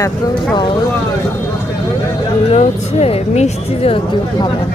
এত সহজ? এগুলো হচ্ছে মিষ্টি জাতীয় খাবার।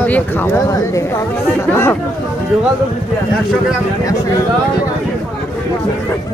দিয়ে খাওয়া হবে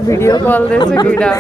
ভিডিও কল দিয়েছে কিরা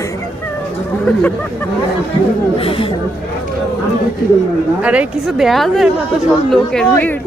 আরে কিছু দেয়া যায় না তো সব লোকের ভিড়।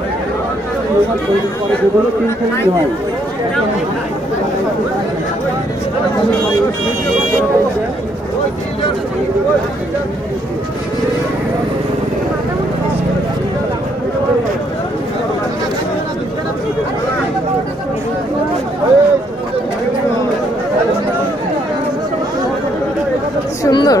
সুন্দর।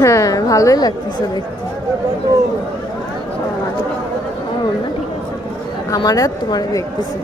হ্যাঁ ভালোই লাগতেছে দেখতে। আমার আর তোমার দেখতেছি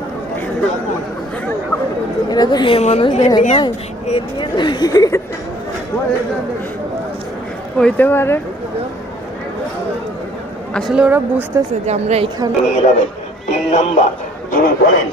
এটা তো মেয়ে মানুষ দেখে নাই হইতে পারে। আসলে ওরা বুঝতেছে যে আমরা এখানে তিন নাম্বার। যিনি বলেন,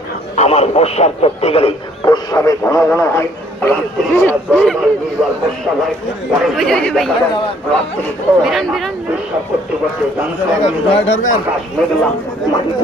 আমার প্রস্রাব করতে গেলে প্রস্রাবে ঘন ঘন হয়। রাত্রি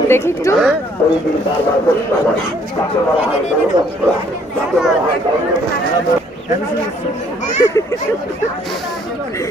দেখি একটু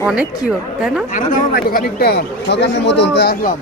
অনেক কিউট তাই না? খানিকটা সকালের মতন তাই আসলাম।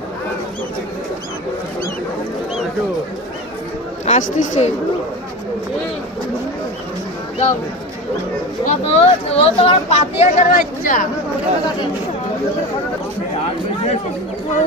আসতেছে।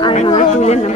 আর তুলে না